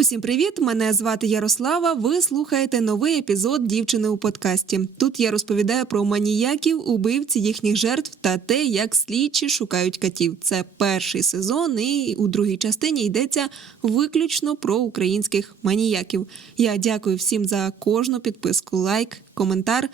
Усім привіт! Мене звати Ярослава. Ви слухаєте новий епізод дівчини у подкасті. Тут я розповідаю про маніяків, убивці їхніх жертв та те, як слідчі шукають катів. Це перший сезон, і у другій частині йдеться виключно про українських маніяків. Я дякую всім за кожну підписку, лайк, коментар.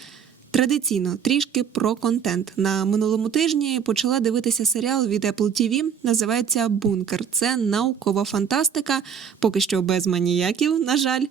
Традиційно трішки про контент на минулому тижні почала дивитися серіал від Apple TV, Називається Бункер. Це наукова фантастика, поки що без маніяків, на жаль.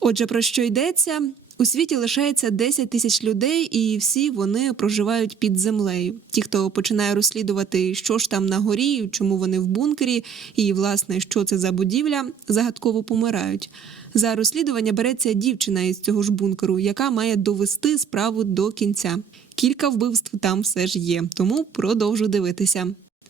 Отже, про що йдеться? У світі лишається 10 тисяч людей, і всі вони проживають під землею. Ті, хто починає розслідувати, що ж там на горі, чому вони в бункері, і власне що це за будівля, загадково помирають. За розслідування береться дівчина із цього ж бункеру, яка має довести справу до кінця. Кілька вбивств там все ж є, тому продовжу дивитися.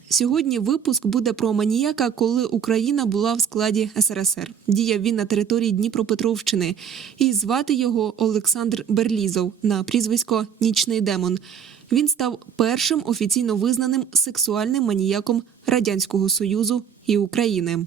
Сьогодні випуск буде про маніяка, коли Україна була в складі СРСР. Діяв він на території Дніпропетровщини, і звати його Олександр Берлізов на прізвисько Нічний демон. Він став першим офіційно визнаним сексуальним маніяком Радянського Союзу і України.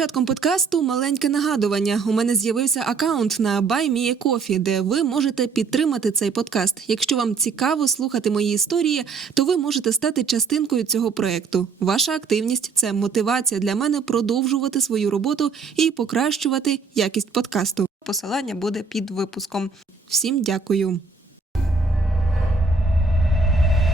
Початком подкасту маленьке нагадування. У мене з'явився акаунт на Buy Me a Coffee, де ви можете підтримати цей подкаст. Якщо вам цікаво слухати мої історії, то ви можете стати частинкою цього проекту. Ваша активність це мотивація для мене продовжувати свою роботу і покращувати якість подкасту. Посилання буде під випуском. Всім дякую.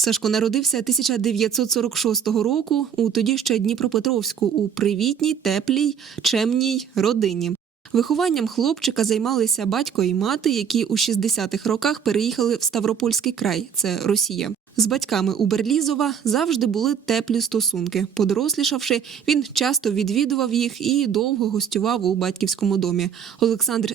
Сашко народився 1946 року у тоді ще Дніпропетровську у привітній, теплій, чемній родині. Вихованням хлопчика займалися батько і мати, які у 60-х роках переїхали в Ставропольський край, це Росія. З батьками у Берлізова завжди були теплі стосунки. Подорослішавши, він часто відвідував їх і довго гостював у батьківському домі. Олександр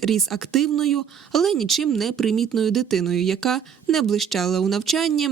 ріс активною, але нічим не примітною дитиною, яка не блищала у навчанні.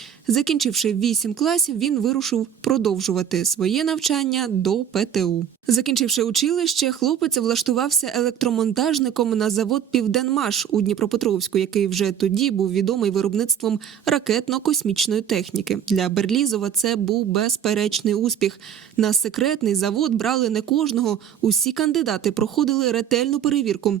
Закінчивши вісім класів, він вирушив продовжувати своє навчання до ПТУ. Закінчивши училище, хлопець влаштувався електромонтажником на завод Південмаш у Дніпропетровську, який вже тоді був відомий виробництвом ракетно-космічної техніки. Для Берлізова це був безперечний успіх. На секретний завод брали не кожного. Усі кандидати проходили ретельну перевірку.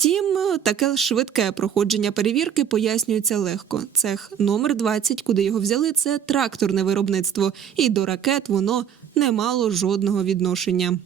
Втім, таке швидке проходження перевірки пояснюється легко. Цех номер 20, куди його взяли, це тракторне виробництво, і до ракет воно не мало жодного відношення.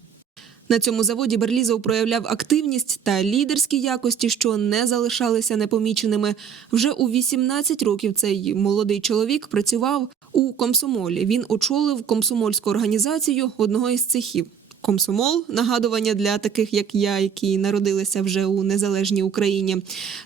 На цьому заводі Берлізов проявляв активність та лідерські якості, що не залишалися непоміченими. Вже у 18 років цей молодий чоловік працював у комсомолі. Він очолив комсомольську організацію одного із цехів. Комсомол нагадування для таких, як я, які народилися вже у незалежній Україні.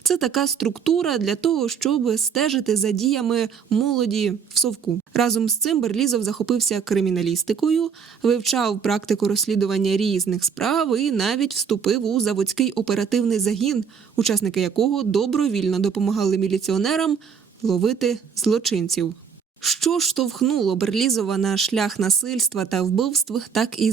Це така структура для того, щоб стежити за діями молоді в совку. Разом з цим Берлізов захопився криміналістикою, вивчав практику розслідування різних справ і навіть вступив у заводський оперативний загін, учасники якого добровільно допомагали міліціонерам ловити злочинців. Що штовхнуло Берлізова на шлях насильства та вбивств, так і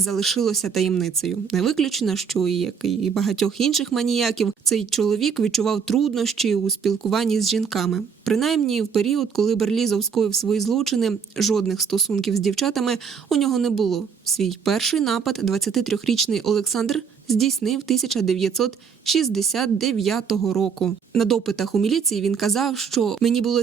залишилося таємницею. Не виключено, що як і багатьох інших маніяків, цей чоловік відчував труднощі у спілкуванні з жінками. Принаймні, в період, коли Берлізов скоїв свої злочини, жодних стосунків з дівчатами у нього не було. Свій перший напад 23-річний Олександр здійснив 1969 року. На допитах у міліції він казав, що мені було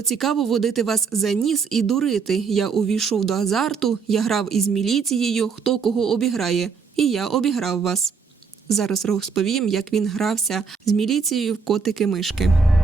цікаво водити вас за ніс і дурити. Я увійшов до азарту, я грав із міліцією, хто кого обіграє, і я обіграв вас. Зараз розповім, як він грався з міліцією в котики-мишки.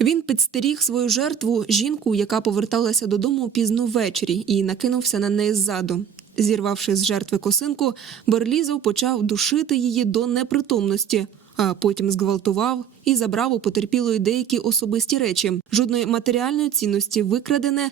Він підстеріг свою жертву жінку, яка поверталася додому пізно ввечері, і накинувся на неї ззаду. Зірвавши з жертви косинку, Берлізов почав душити її до непритомності, а потім зґвалтував і забрав у потерпілої деякі особисті речі. Жодної матеріальної цінності викрадене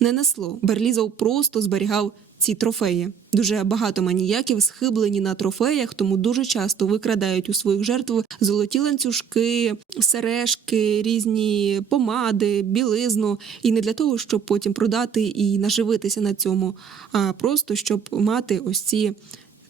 не несло. Берлізов просто зберігав ці трофеї. Дуже багато маніяків схиблені на трофеях, тому дуже часто викрадають у своїх жертв золоті ланцюжки, сережки, різні помади, білизну. І не для того, щоб потім продати і наживитися на цьому, а просто щоб мати ось ці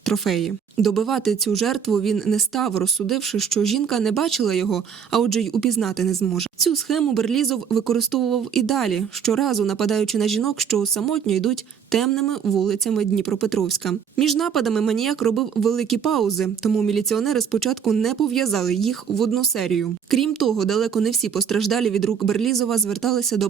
трофеї. Добивати цю жертву він не став, розсудивши, що жінка не бачила його, а отже й упізнати не зможе. Цю схему Берлізов використовував і далі, щоразу нападаючи на жінок, що самотньо йдуть темними вулицями Дніпропетровська. Між нападами маніяк робив великі паузи, тому міліціонери спочатку не пов'язали їх в одну серію. Крім того, далеко не всі постраждалі від рук Берлізова зверталися до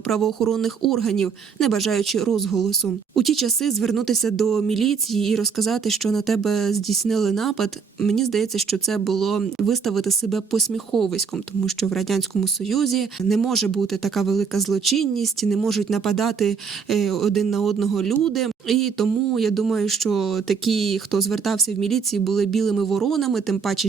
правоохоронних органів, не бажаючи розголосу. У ті часи звернутися до міліції і розказати, що на тебе здійснили напад. Мені здається, що це було виставити себе посміховиськом, тому що в радянському союзі не може бути така велика злочинність, не можуть нападати е, один на одного люди. І тому я думаю, що такі, хто звертався в міліцію, були білими воронами, тим паче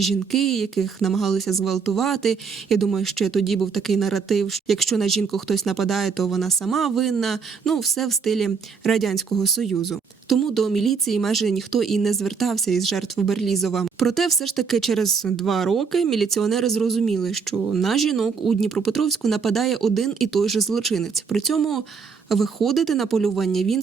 жінки, яких намагалися зґвалтувати. Я думаю, що тоді був такий наратив: що якщо на жінку хтось нападає, то вона сама винна. Ну, все в стилі радянського союзу. Тому до міліції майже ніхто і не звертався із жертв Берлізова. Проте, все ж таки, через два роки міліціонери зрозуміли, що на жінок у Дніпропетровську нападає один і той же злочинець. При цьому виходити на полювання він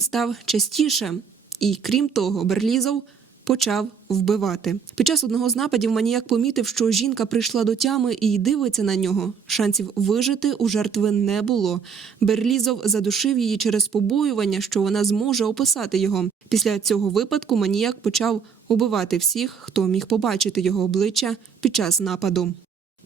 став частіше. І крім того, Берлізов почав вбивати. Під час одного з нападів маніяк помітив, що жінка прийшла до тями і дивиться на нього. Шансів вижити у жертви не було. Берлізов задушив її через побоювання, що вона зможе описати його. Після цього випадку маніяк почав убивати всіх, хто міг побачити його обличчя під час нападу.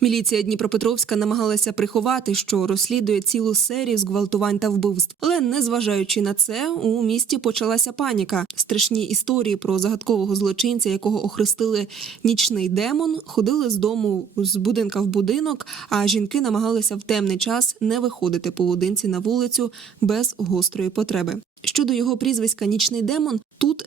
Міліція Дніпропетровська намагалася приховати, що розслідує цілу серію зґвалтувань та вбивств. Але незважаючи на це, у місті почалася паніка. Страшні історії про загадкового злочинця, якого охрестили нічний демон, ходили з дому з будинка в будинок. А жінки намагалися в темний час не виходити поодинці на вулицю без гострої потреби. Щодо його прізвиська Нічний демон, тут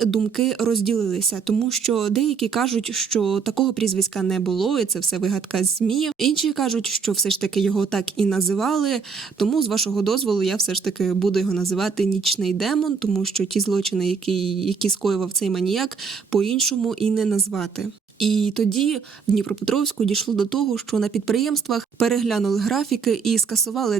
думки розділилися, тому що деякі кажуть, що такого прізвиська не було, і це все вигадка ЗМІ. Інші кажуть, що все ж таки його так і називали. Тому, з вашого дозволу, я все ж таки буду його називати Нічний демон, тому що ті злочини, які, які скоював цей маніяк, по-іншому і не назвати. І тоді в Дніпропетровську дійшло до того, що на підприємствах переглянули графіки і скасували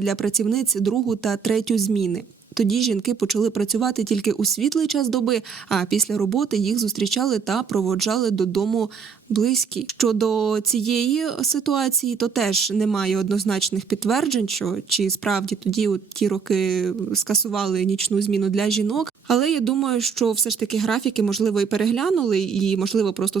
для працівниць другу та третю зміни. Тоді жінки почали працювати тільки у світлий час доби, а після роботи їх зустрічали та проводжали додому близькі. Щодо цієї ситуації, то теж немає однозначних підтверджень, що чи справді тоді от ті роки скасували нічну зміну для жінок. Але я думаю, що все ж таки графіки можливо і переглянули, і можливо просто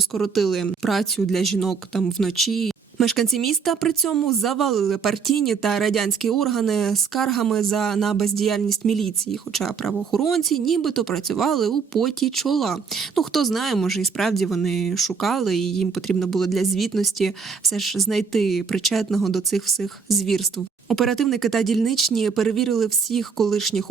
скоротили працю для жінок там вночі. Мешканці міста при цьому завалили партійні та радянські органи скаргами за на бездіяльність міліції, хоча правоохоронці нібито працювали у поті чола. Ну хто знає, може і справді вони шукали, і їм потрібно було для звітності все ж знайти причетного до цих всіх звірств. Оперативники та дільничні перевірили всіх колишніх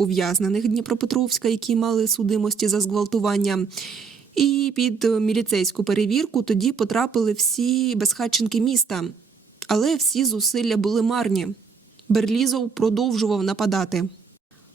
ув'язнених Дніпропетровська, які мали судимості за зґвалтування. І під міліцейську перевірку тоді потрапили всі безхатченки міста. Але всі зусилля були марні. Берлізов продовжував нападати.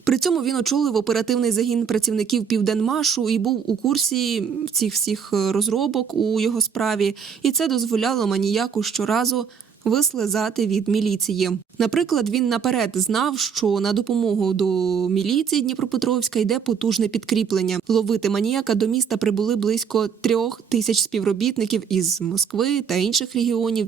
При цьому він очолив оперативний загін працівників Південмашу і був у курсі цих всіх розробок у його справі, і це дозволяло маніяку щоразу вислизати від міліції. Наприклад, він наперед знав, що на допомогу до міліції Дніпропетровська йде потужне підкріплення. Ловити маніяка до міста прибули близько трьох тисяч співробітників із Москви та інших регіонів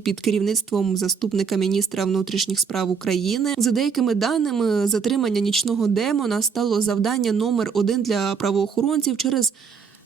під керівництвом заступника міністра внутрішніх справ України. За деякими даними, затримання нічного демона стало завдання номер один для правоохоронців через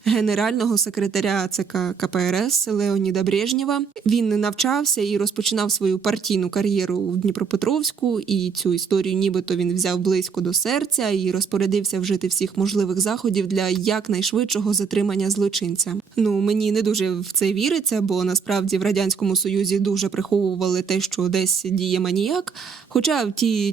генерального секретаря ЦК КПРС Леоніда Брежнєва. Він навчався і розпочинав свою партійну кар'єру в Дніпропетровську. І цю історію, нібито він взяв близько до серця і розпорядився вжити всіх можливих заходів для якнайшвидшого затримання злочинця. Ну мені не дуже в це віриться, бо насправді в радянському союзі дуже приховували те, що десь діє маніяк. Хоча в ті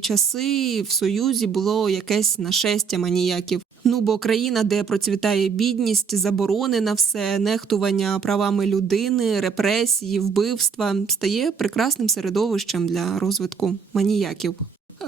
часи в союзі було якесь нашестя маніяків. Ну бо країна, де процвітає бідність, заборони на все, нехтування правами людини, репресії, вбивства, стає прекрасним середовищем для розвитку маніяків.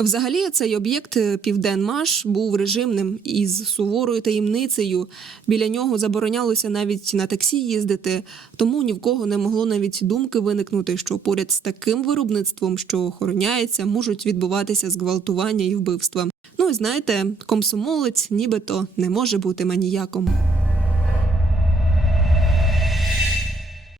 Взагалі, цей об'єкт Південмаш був режимним із суворою таємницею. Біля нього заборонялося навіть на таксі їздити, тому ні в кого не могло навіть думки виникнути, що поряд з таким виробництвом, що охороняється, можуть відбуватися зґвалтування і вбивства. Ну і знаєте, комсомолець нібито не може бути маніяком.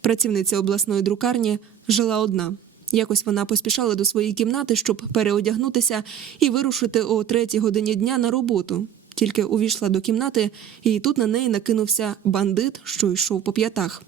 Працівниця обласної друкарні жила одна. Якось вона поспішала до своєї кімнати, щоб переодягнутися і вирушити о третій годині дня на роботу. Тільки увійшла до кімнати, і тут на неї накинувся бандит, що йшов по п'ятах.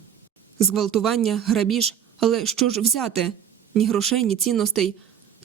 Зґвалтування, грабіж, але що ж взяти? Ні грошей, ні цінностей.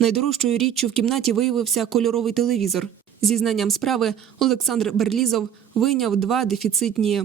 Найдорожчою річчю в кімнаті виявився кольоровий телевізор. Зі знанням справи Олександр Берлізов вийняв два дефіцитні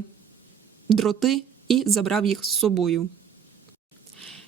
дроти і забрав їх з собою.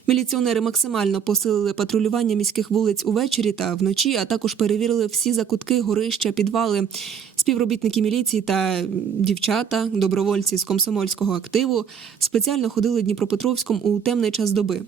Міліціонери максимально посилили патрулювання міських вулиць увечері та вночі, а також перевірили всі закутки, горища, підвали. Співробітники міліції та дівчата, добровольці з комсомольського активу спеціально ходили Дніпропетровськом у темний час доби.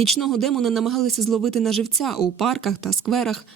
Нічного демона намагалися зловити на живця у парках та скверах.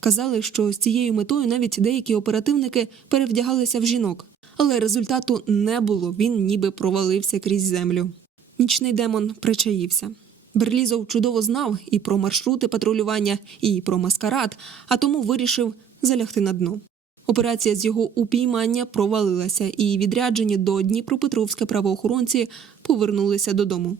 Казали, що з цією метою навіть деякі оперативники перевдягалися в жінок. Але результату не було. Він ніби провалився крізь землю. Нічний демон причаївся. Берлізов чудово знав і про маршрути патрулювання, і про маскарад, а тому вирішив залягти на дно. Операція з його упіймання провалилася, і відряджені до Дніпропетровська правоохоронці повернулися додому.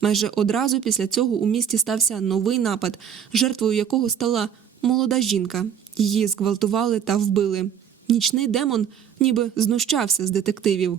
Майже одразу після цього у місті стався новий напад, жертвою якого стала молода жінка. Її зґвалтували та вбили. Нічний демон ніби знущався з детективів.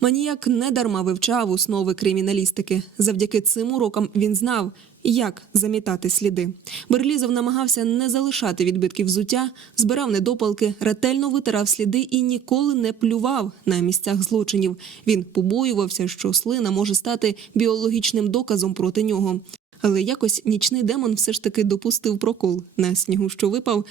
Маніяк недарма вивчав основи криміналістики. Завдяки цим урокам він знав, як замітати сліди. Берлізов намагався не залишати відбитків взуття, збирав недопалки, ретельно витирав сліди і ніколи не плював на місцях злочинів. Він побоювався, що слина може стати біологічним доказом проти нього. Але якось нічний демон все ж таки допустив прокол. На снігу, що випав,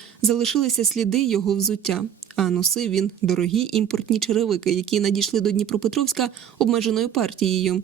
залишилися сліди його взуття. А носив він дорогі імпортні черевики, які надійшли до Дніпропетровська обмеженою партією.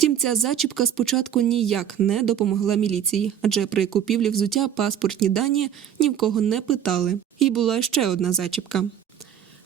Втім, ця зачіпка спочатку ніяк не допомогла міліції, адже при купівлі взуття паспортні дані ні в кого не питали. І була ще одна зачіпка.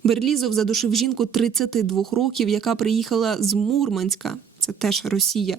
Берлізов задушив жінку 32 років, яка приїхала з Мурманська, це теж Росія,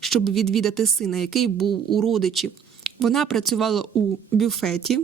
щоб відвідати сина, який був у родичів. Вона працювала у бюфеті,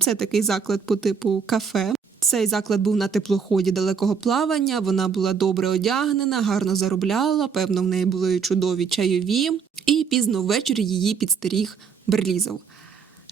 це такий заклад по типу кафе. Цей заклад був на теплоході далекого плавання. Вона була добре одягнена, гарно заробляла. Певно, в неї були чудові чайові, і пізно ввечері її підстеріг Берлізов.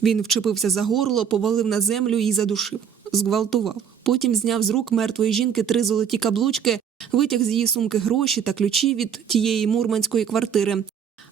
Він вчепився за горло, повалив на землю і задушив, зґвалтував. Потім зняв з рук мертвої жінки три золоті каблучки, витяг з її сумки гроші та ключі від тієї мурманської квартири.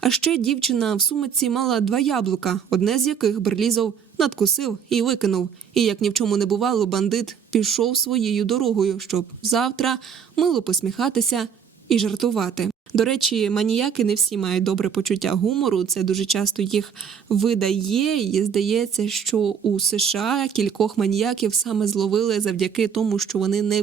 А ще дівчина в сумиці мала два яблука, одне з яких Берлізов надкусив і викинув. І як ні в чому не бувало, бандит пішов своєю дорогою, щоб завтра мило посміхатися і жартувати. До речі, маніяки не всі мають добре почуття гумору. Це дуже часто їх видає. І здається, що у США кількох маніяків саме зловили завдяки тому, що вони не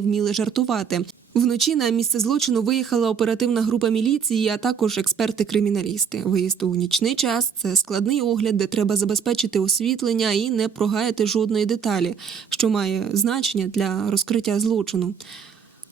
вміли жартувати. Вночі на місце злочину виїхала оперативна група міліції, а також експерти-криміналісти. Виїзд у нічний час це складний огляд, де треба забезпечити освітлення і не прогаяти жодної деталі, що має значення для розкриття злочину.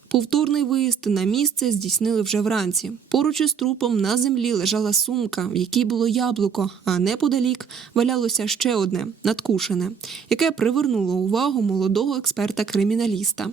Повторний виїзд на місце здійснили вже вранці. Поруч із трупом на землі лежала сумка, в якій було яблуко, а неподалік валялося ще одне надкушене, яке привернуло увагу молодого експерта-криміналіста.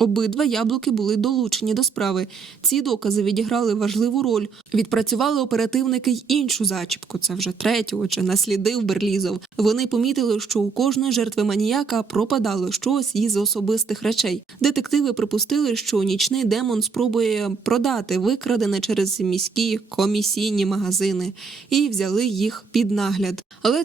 Обидва яблуки були долучені до справи. Ці докази відіграли важливу роль. Відпрацювали оперативники й іншу зачіпку. Це вже третю, отже, наслідив Берлізов. Вони помітили, що у кожної жертви маніяка пропадало щось із особистих речей. Детективи припустили, що нічний демон спробує продати викрадене через міські комісійні магазини і взяли їх під нагляд. Але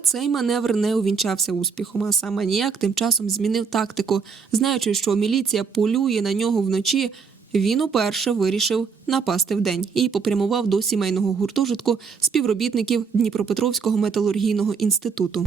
цей маневр не увінчався успіхом. А сам маніяк тим часом змінив тактику, знаючи, що міліція полює на нього вночі. Він уперше вирішив напасти вдень і попрямував до сімейного гуртожитку співробітників Дніпропетровського металургійного інституту.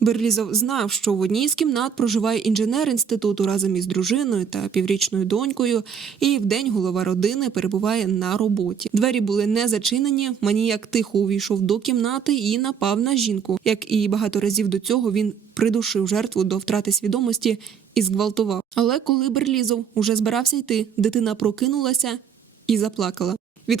Берлізов знав, що в одній з кімнат проживає інженер інституту разом із дружиною та піврічною донькою, і вдень голова родини перебуває на роботі. Двері були не зачинені. Маніяк тихо увійшов до кімнати і напав на жінку. Як і багато разів до цього, він придушив жертву до втрати свідомості і зґвалтував. Але коли Берлізов уже збирався йти, дитина прокинулася і заплакала. Від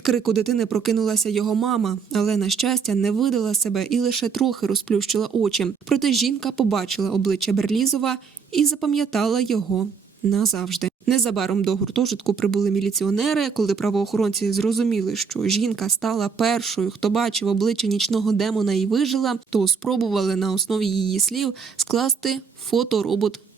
крику дитини прокинулася його мама, але на щастя не видала себе і лише трохи розплющила очі. Проте жінка побачила обличчя Берлізова і запам'ятала його назавжди. Незабаром до гуртожитку прибули міліціонери. Коли правоохоронці зрозуміли, що жінка стала першою, хто бачив обличчя нічного демона і вижила, то спробували на основі її слів скласти фоторобот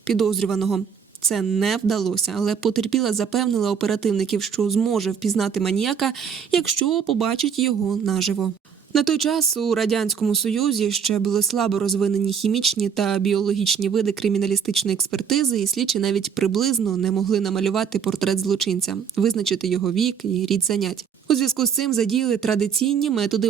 підозрюваного. Це не вдалося, але потерпіла запевнила оперативників, що зможе впізнати маніяка, якщо побачить його наживо. На той час у радянському союзі ще були слабо розвинені хімічні та біологічні види криміналістичної експертизи, і слідчі навіть приблизно не могли намалювати портрет злочинця, визначити його вік і рід занять. У зв'язку з цим задіяли традиційні методи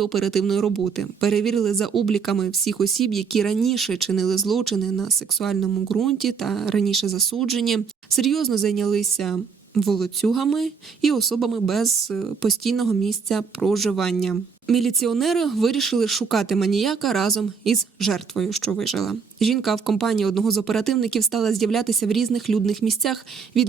оперативної роботи, перевірили за обліками всіх осіб, які раніше чинили злочини на сексуальному ґрунті та раніше засуджені, серйозно зайнялися волоцюгами і особами без е, постійного місця проживання. Міліціонери вирішили шукати маніяка разом із жертвою, що вижила. Жінка в компанії одного з оперативників стала з'являтися в різних людних місцях від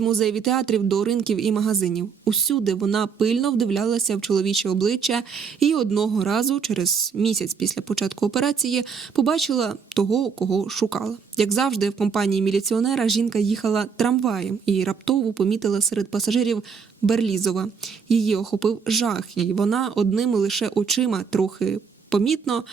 музеїв і театрів до ринків і магазинів. Усюди вона пильно вдивлялася в чоловіче обличчя і одного разу, через місяць після початку операції, побачила того, кого шукала. Як завжди, в компанії міліціонера жінка їхала трамваєм і раптово помітила серед пасажирів Берлізова. Її охопив жах, і вона одними лише очима трохи помітно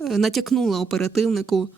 е, натякнула оперативнику,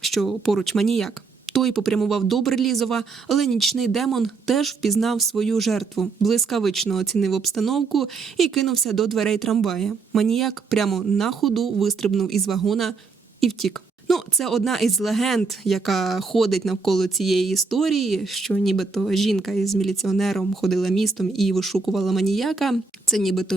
що поруч маніяк. Той попрямував до Берлізова, але нічний демон теж впізнав свою жертву, блискавично оцінив обстановку і кинувся до дверей трамвая. Маніяк прямо на ходу вистрибнув із вагона і втік. Ну, це одна із легенд, яка ходить навколо цієї історії, що нібито жінка із міліціонером ходила містом і вишукувала маніяка. Це нібито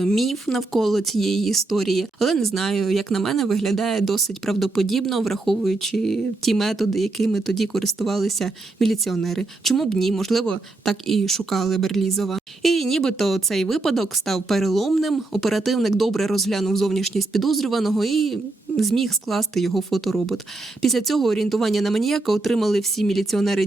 міф навколо цієї історії, але не знаю, як на мене виглядає досить правдоподібно, враховуючи ті методи, якими тоді користувалися міліціонери. Чому б ні? Можливо, так і шукали Берлізова. І нібито цей випадок став переломним. Оперативник добре розглянув зовнішність підозрюваного і зміг скласти його фоторобот. Після цього орієнтування на маніяка отримали всі міліціонери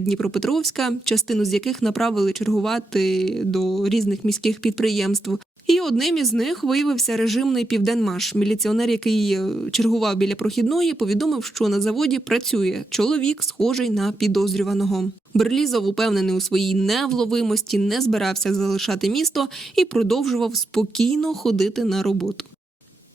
Дніпропетровська, частину з яких направили чергувати до різних міських підприємств. І одним із них виявився режимний південмаш. Міліціонер, який е, чергував біля прохідної, повідомив, що на заводі працює чоловік, схожий на підозрюваного. Берлізов, упевнений у своїй невловимості, не збирався залишати місто і продовжував спокійно ходити на роботу.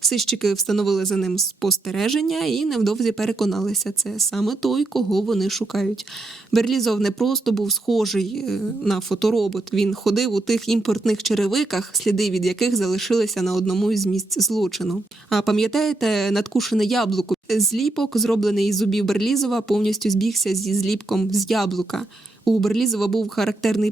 Сищики встановили за ним спостереження і невдовзі переконалися, це саме той, кого вони шукають. Берлізов не просто був схожий е, на фоторобот. Він ходив у тих імпортних черевиках, сліди від яких залишилися на одному із місць злочину. А пам'ятаєте, надкушене яблуко? Зліпок, зроблений із зубів Берлізова, повністю збігся зі зліпком з яблука. У Берлізова був характерний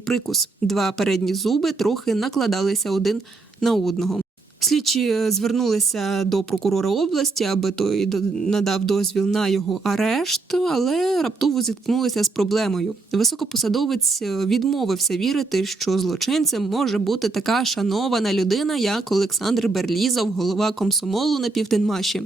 прикус: два передні зуби трохи накладалися один на одного. Слідчі звернулися до прокурора області, аби той надав дозвіл на його арешт, але раптово зіткнулися з проблемою. Високопосадовець е, відмовився вірити, що злочинцем може бути така шанована людина, як Олександр Берлізов, голова комсомолу на Південмаші.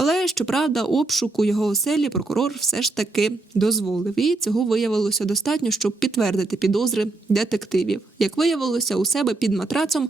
Але щоправда, обшуку його оселі прокурор все ж таки дозволив, і цього виявилося достатньо, щоб підтвердити підозри детективів. Як виявилося, у себе під матрацом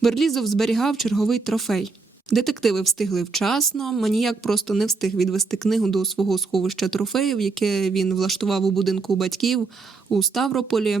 Берлізов зберігав черговий трофей. Детективи встигли вчасно. Маніяк просто не встиг відвести книгу до свого сховища трофеїв, яке він влаштував у будинку батьків у Ставрополі.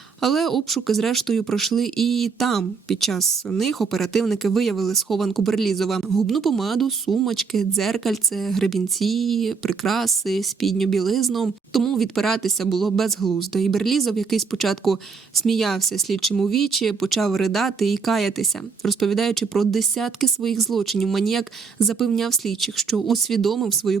Але обшуки, зрештою, пройшли і там. Під час них оперативники виявили схованку Берлізова: губну помаду, сумочки, дзеркальце, гребінці, прикраси, спідню білизну. Тому відпиратися було безглуздо. І Берлізов, який спочатку сміявся слідчим у вічі, почав ридати і каятися, розповідаючи про десятки своїх злочинів. Маніяк запевняв слідчих, що усвідомив свою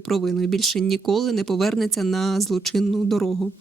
провину і більше ніколи не повернеться на злочинну дорогу.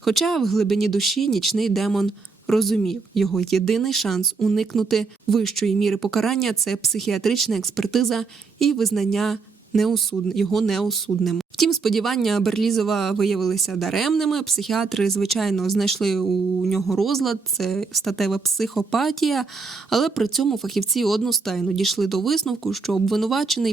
Хоча в глибині душі нічний демон розумів, його єдиний шанс уникнути вищої міри покарання це психіатрична експертиза і визнання неосуд... його неосудним. Втім, сподівання Берлізова виявилися даремними. Психіатри, звичайно, знайшли у нього розлад, це статева психопатія. Але при цьому фахівці одностайно дійшли до висновку, що обвинувачений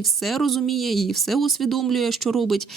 все розуміє і все усвідомлює, що робить.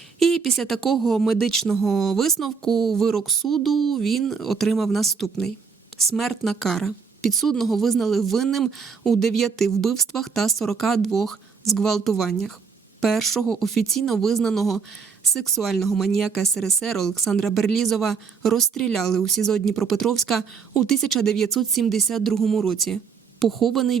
І після такого медичного висновку вирок суду він отримав наступний: смертна кара. Підсудного визнали винним у дев'яти вбивствах та 42 зґвалтуваннях. Першого офіційно визнаного сексуального маніяка СРСР Олександра Берлізова розстріляли у СІЗО Дніпропетровська у 1972 році. Похований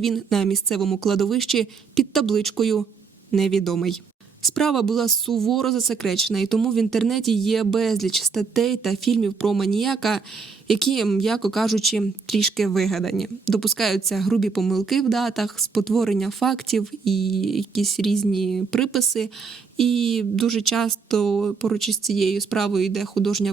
він на місцевому кладовищі під табличкою Невідомий. Справа була суворо засекречена, і тому в інтернеті є безліч статей та фільмів про маніяка, які, м'яко кажучи, трішки вигадані. Допускаються грубі помилки в датах, спотворення фактів і якісь різні приписи. І дуже часто поруч із цією справою йде художня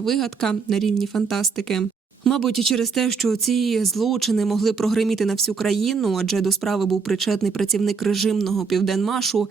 вигадка на рівні фантастики. Мабуть, і через те, що ці злочини могли прогриміти на всю країну, адже до справи був причетний працівник режимного південмашу,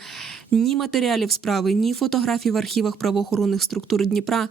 ні матеріалів справи, ні фотографій в архівах правоохоронних структур Дніпра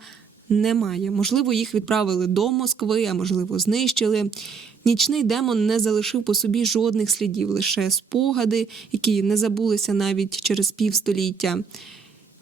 немає. Можливо, їх відправили до Москви, а можливо, знищили. Нічний демон не залишив по собі жодних слідів, лише спогади, які не забулися навіть через півстоліття.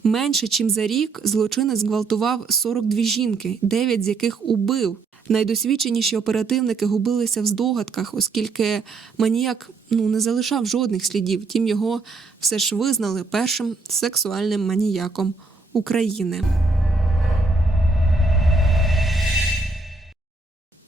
Менше чим за рік злочинець зґвалтував 42 жінки, 9 з яких убив. Найдосвідченіші оперативники губилися в здогадках, оскільки маніяк ну не залишав жодних слідів. Тім його все ж визнали першим сексуальним маніяком України.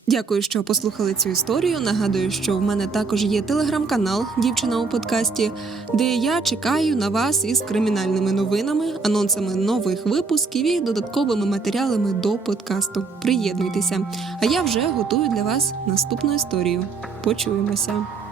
Дякую, що послухали цю історію. Нагадую, що в мене також є телеграм-канал Дівчина у подкасті, де я чекаю на вас із кримінальними новинами, анонсами нових випусків і додатковими матеріалами до подкасту. Приєднуйтеся! А я вже готую для вас наступну історію. Почуємося.